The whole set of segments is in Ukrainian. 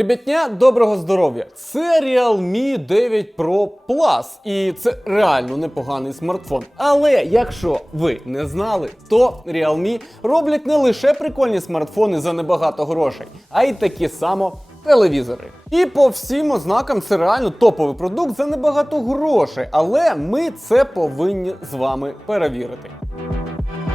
Ребятня, доброго здоров'я! Це Realme 9 Pro Plus, і це реально непоганий смартфон. Але якщо ви не знали, то Realme роблять не лише прикольні смартфони за небагато грошей, а й такі само телевізори. І по всім ознакам це реально топовий продукт за небагато грошей. Але ми це повинні з вами перевірити.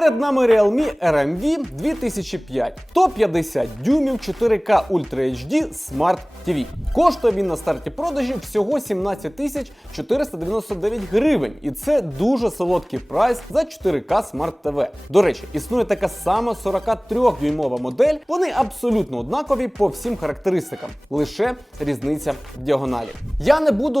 Перед нами Realme RMV 2005. 150 дюймів 4К Ultra HD Smart TV. Коштує він на старті продажів всього 17 тисяч 499 гривень. І це дуже солодкий прайс за 4К Smart TV. До речі, існує така сама 43-дюймова модель. Вони абсолютно однакові по всім характеристикам. Лише різниця в діагоналі. Я не буду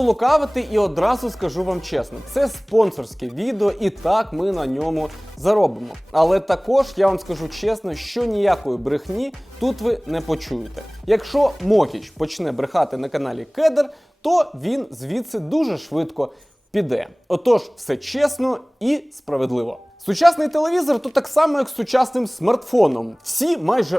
лукавити і одразу скажу вам чесно: це спонсорське відео, і так ми на ньому заробимо. Але також я вам скажу чесно, що ніякої брехні тут ви не почуєте. Якщо Мокіч почне брехати на каналі Кедр, то він звідси дуже швидко піде. Отож, все чесно і справедливо. Сучасний телевізор то так само, як з сучасним смартфоном. Всі майже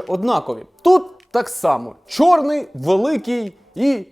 однакові. Тут так само: чорний, великий і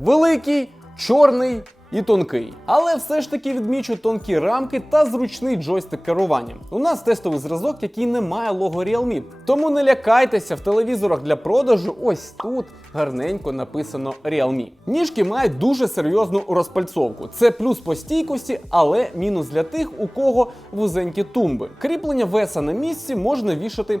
великий, чорний і тонкий. Але все ж таки відмічу тонкі рамки та зручний джойстик керування. У нас тестовий зразок, який не має лого Realme. Тому не лякайтеся в телевізорах для продажу. Ось тут гарненько написано Realme. Ніжки мають дуже серйозну розпальцовку. Це плюс по стійкості, але мінус для тих, у кого вузенькі тумби. Кріплення веса на місці можна вішати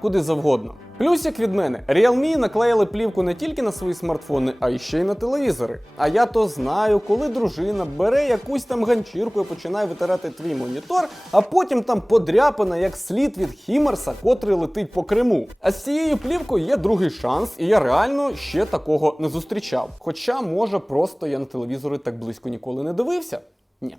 куди завгодно. Плюсик від мене, Realme наклеїли плівку не тільки на свої смартфони, а й ще й на телевізори. А я то знаю, коли дружина бере якусь там ганчірку і починає витирати твій монітор, а потім там подряпана як слід від Хімерса, котрий летить по Криму. А з цією плівкою є другий шанс, і я реально ще такого не зустрічав. Хоча, може, просто я на телевізори так близько ніколи не дивився. Ні,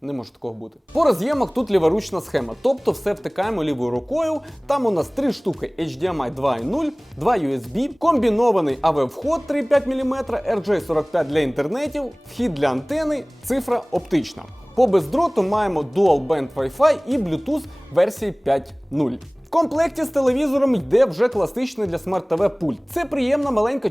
не може такого бути. По роз'ємах тут ліворучна схема, тобто все втикаємо лівою рукою. Там у нас три штуки HDMI 2.0, 2 USB, комбінований AV-вход 3,5 мм, RJ45 для інтернетів, вхід для антени, цифра оптична. По бездроту маємо Dual Band Wi-Fi і Bluetooth версії 5.0. Комплекті з телевізором йде вже класичний для Smart TV пульт. Це приємна маленька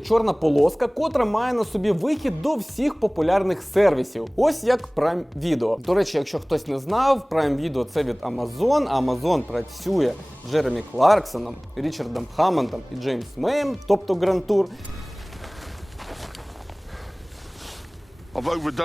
чорна полоска, котра має на собі вихід до всіх популярних сервісів. Ось як Prime Video. До речі, якщо хтось не знав, Prime Video це від Amazon. а Amazon працює з Джеремі Кларксоном, Річардом Хаммондом і Джеймс Меєм, тобто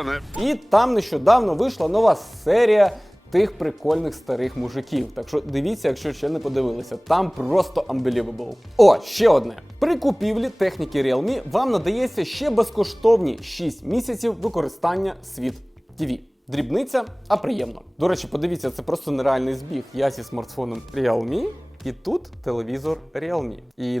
it. І там нещодавно вийшла нова серія тих прикольних старих мужиків. Так що дивіться, якщо ще не подивилися, там просто unbelievable. О, ще одне. При купівлі техніки Realme вам надається ще безкоштовні 6 місяців використання світ TV. Дрібниця, а приємно. До речі, подивіться, це просто нереальний збіг. Я зі смартфоном Realme. І тут телевізор Realme. І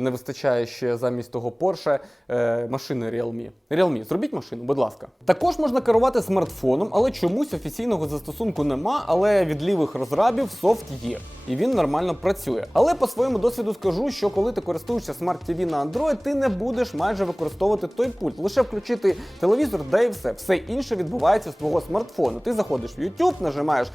не вистачає ще замість того Porsche е, машини Realme. Realme, зробіть машину, будь ласка. Також можна керувати смартфоном, але чомусь офіційного застосунку нема, але від лівих розрабів софт є. І він нормально працює. Але по своєму досвіду скажу, що коли ти користуєшся Smart TV на Android, ти не будеш майже використовувати той пульт. Лише включити телевізор, де і все. Все інше відбувається з твого смартфону. Ти заходиш в YouTube, нажимаєш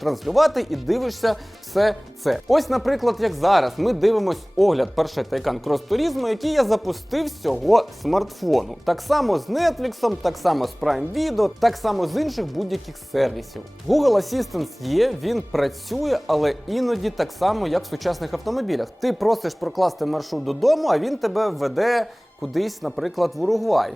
транслювати і дивишся все це. Ось, наприклад, як зараз ми дивимось огляд перший Тайкан Крос Турізму, який я запустив з цього смартфону. Так само з Netflix, так само з Prime Video, так само з інших будь-яких сервісів. Google Assistant є, він працює, але іноді так само, як в сучасних автомобілях. Ти просиш прокласти маршрут додому, а він тебе веде кудись, наприклад, в Уругвай.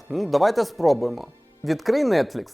Ну, давайте спробуємо. Відкрий Netflix.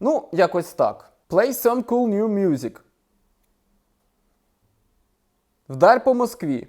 Ну, якось так. Play some cool new music. Вдар по Москві.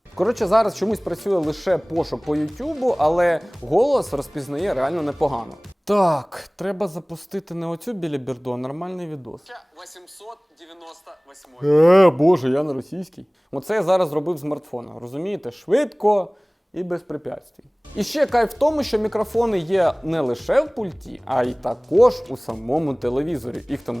Коротше, зараз чомусь працює лише пошук по Ютубу, але голос розпізнає реально непогано. Так, треба запустити не оцю біліберду, а нормальний відос. 898. Е, боже, я на російській. Оце я зараз зробив з смартфона. Розумієте? Швидко і без препятствий. І ще кайф в тому, що мікрофони є не лише в пульті, а й також у самому телевізорі. Їх там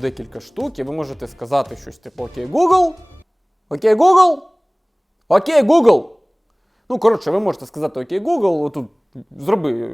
декілька штук, і ви можете сказати щось типу Окей, Google. Окей, Google. Окей, Google. Ну, коротше, ви можете сказати Окей, Google, отут зроби,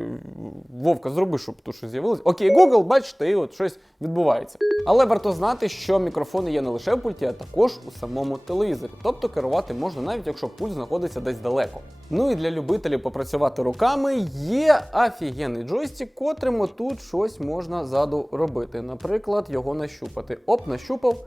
Вовка, зроби, щоб тут щось з'явилось. Окей, Google, бачите, і от щось відбувається. Але варто знати, що мікрофони є не лише в пульті, а також у самому телевізорі. Тобто керувати можна навіть якщо пульт знаходиться десь далеко. Ну і для любителів попрацювати руками є офігенний джойстик, котрим отут щось можна ззаду робити. Наприклад, його нащупати. Оп, нащупав.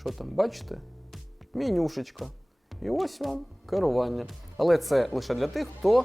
Що там, бачите? Менюшечка. І ось вам керування. Але це лише для тих, хто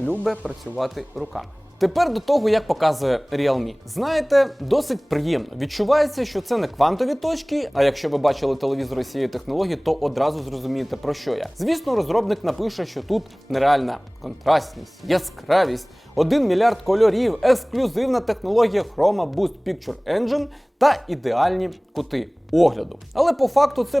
любить працювати руками. Тепер до того, як показує Realme. Знаєте, досить приємно. Відчувається, що це не квантові точки. А якщо ви бачили телевізор цієї технології, то одразу зрозумієте про що я. Звісно, розробник напише, що тут нереальна контрастність, яскравість, 1 мільярд кольорів, ексклюзивна технологія Chroma Boost Picture Engine та ідеальні кути огляду. Але по факту це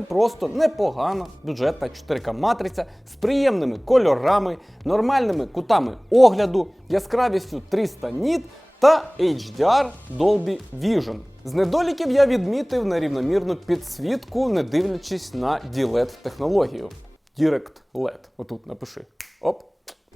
просто непогана бюджетна 4К матриця з приємними кольорами, нормальними кутами огляду, яскравістю 300 ніт та HDR Dolby Vision. З недоліків я відмітив нерівномірну підсвітку, не дивлячись на DLED технологію. Direct LED. Отут напиши. Оп.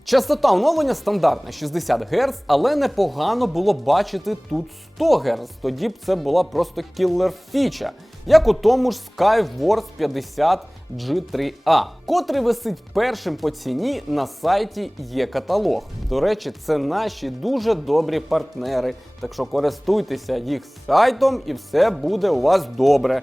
Частота оновлення стандартна 60 Гц, але непогано було бачити тут 100 Гц. Тоді б це була просто кілер фіча, як у тому ж SkyWars 50 G3A, котрий висить першим по ціні на сайті є каталог. До речі, це наші дуже добрі партнери. Так що користуйтеся їх сайтом і все буде у вас добре.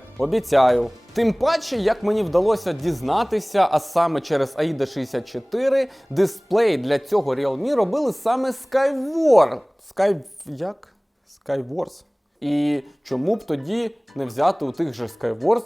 Обіцяю. Тим паче, як мені вдалося дізнатися, а саме через AIDA 64, дисплей для цього Realme робили саме Skywars. Sky... як? Skywars. І чому б тоді не взяти у тих же Skywars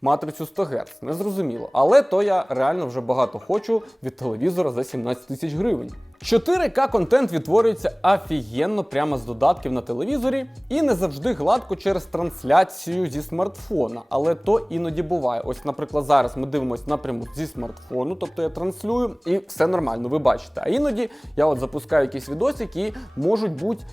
матрицю 100 Гц? Незрозуміло. Але то я реально вже багато хочу від телевізора за 17 тисяч гривень. 4К контент відтворюється офігенно прямо з додатків на телевізорі і не завжди гладко через трансляцію зі смартфона, але то іноді буває. Ось, наприклад, зараз ми дивимося напряму зі смартфону, тобто я транслюю, і все нормально, ви бачите. А іноді я от запускаю якісь відосики і можуть бути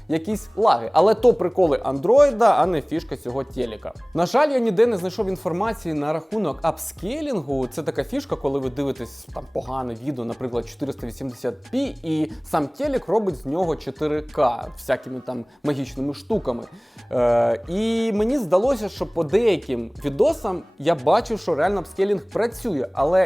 якісь лаги. Але то приколи андроїда, а не фішка цього телека. На жаль, я ніде не знайшов інформації на рахунок апскейлінгу. Це така фішка, коли ви дивитесь там погане відео, наприклад, 480p, і сам телек робить з нього 4К всякими там магічними штуками. Е, і мені здалося, що по деяким відосам я бачив, що реально апскейлінг працює, але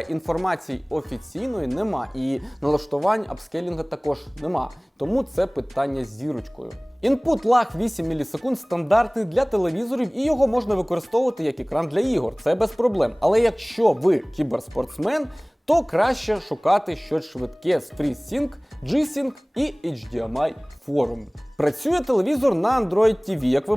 інформації офіційної нема. І налаштувань апскейлінга також нема. Тому це питання з зірочкою. Інпут лаг 8 мілісекунд стандартний для телевізорів, і його можна використовувати як екран для ігор. Це без проблем. Але якщо ви кіберспортсмен, то краще шукати щось швидке з FreeSync, G-Sync і HDMI форум. Працює телевізор на Android TV, як ви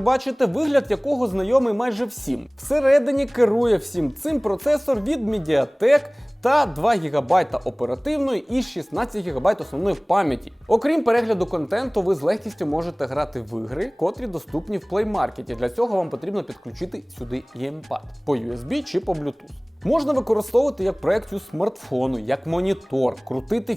бачите, вигляд якого знайомий майже всім. Всередині керує всім цим процесор від Mediatek та 2 ГБ оперативної і 16 ГБ основної пам'яті. Окрім перегляду контенту, ви з легкістю можете грати в ігри, котрі доступні в Play Market. Для цього вам потрібно підключити сюди геймпад по USB чи по Bluetooth. Можна використовувати як проекцію смартфону, як монітор, крутити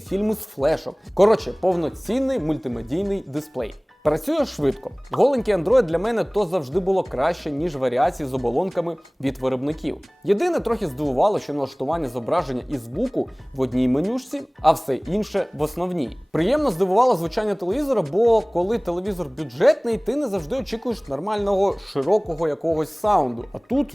фільми з флешок. Коротше, повноцінний мультимедійний дисплей. Працює швидко. Голенький Android для мене то завжди було краще, ніж варіації з оболонками від виробників. Єдине трохи здивувало, що налаштування зображення і звуку в одній менюшці, а все інше в основній. Приємно здивувало звучання телевізора, бо коли телевізор бюджетний, ти не завжди очікуєш нормального широкого якогось саунду. А тут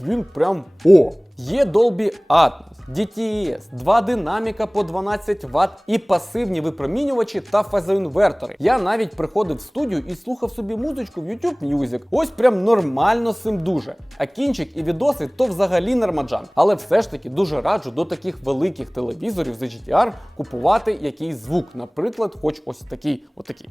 він прям о! Є Dolby Atmos, DTS, два динаміка по 12 Вт і пасивні випромінювачі та фазоінвертори. Я навіть приходив в студію і слухав собі музичку в YouTube Music. Ось прям нормально з цим дуже. А кінчик і відоси то взагалі нормаджан. Але все ж таки дуже раджу до таких великих телевізорів з HDR купувати якийсь звук. Наприклад, хоч ось такий, отакий,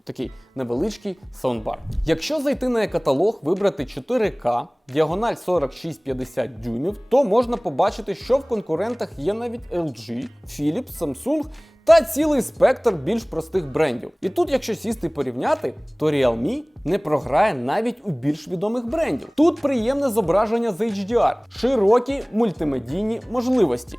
отакий невеличкий саундбар. Якщо зайти на каталог, вибрати 4К, діагональ 46-50 дюймів, то можна побачити, що в конкурентах є навіть LG, Philips, Samsung та цілий спектр більш простих брендів. І тут, якщо сісти порівняти, то Realme не програє навіть у більш відомих брендів. Тут приємне зображення з HDR, широкі мультимедійні можливості,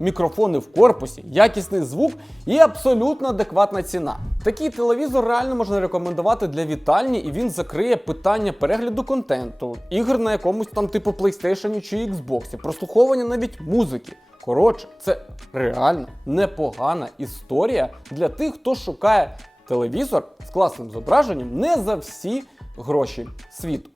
мікрофони в корпусі, якісний звук і абсолютно адекватна ціна. Такий телевізор реально можна рекомендувати для вітальні, і він закриє питання перегляду контенту, ігр на якомусь там типу PlayStation чи Xbox, прослуховування навіть музики. Коротше, це реально непогана історія для тих, хто шукає телевізор з класним зображенням не за всі гроші світу.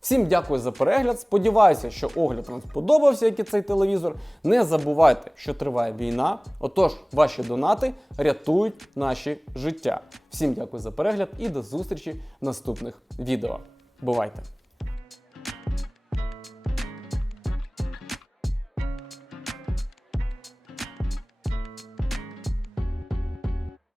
Всім дякую за перегляд. Сподіваюся, що огляд вам сподобався, як і цей телевізор. Не забувайте, що триває війна. Отож, ваші донати рятують наші життя. Всім дякую за перегляд і до зустрічі в наступних відео. Бувайте!